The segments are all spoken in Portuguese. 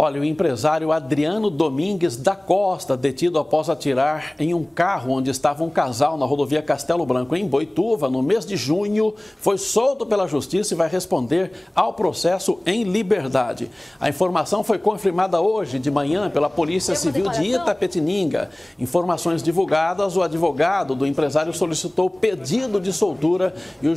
Olha, o empresário Adriano Domingues da Costa, detido após atirar em um carro onde estava um casal na rodovia Castelo Branco, em Boituva, no mês de junho, foi solto pela justiça e vai responder ao processo em liberdade. A informação foi confirmada hoje de manhã pela Polícia Civil de Itapetininga. Informações divulgadas, o advogado do empresário solicitou pedido de soltura e o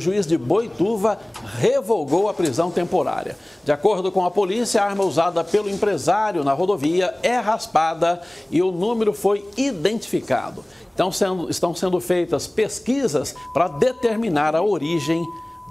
juiz de Boituva revogou a prisão temporária. De acordo com a polícia, a arma usada pelo empresário empresário na rodovia é raspada e o número foi identificado. Então, sendo, estão sendo feitas pesquisas para determinar a origem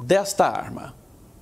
desta arma.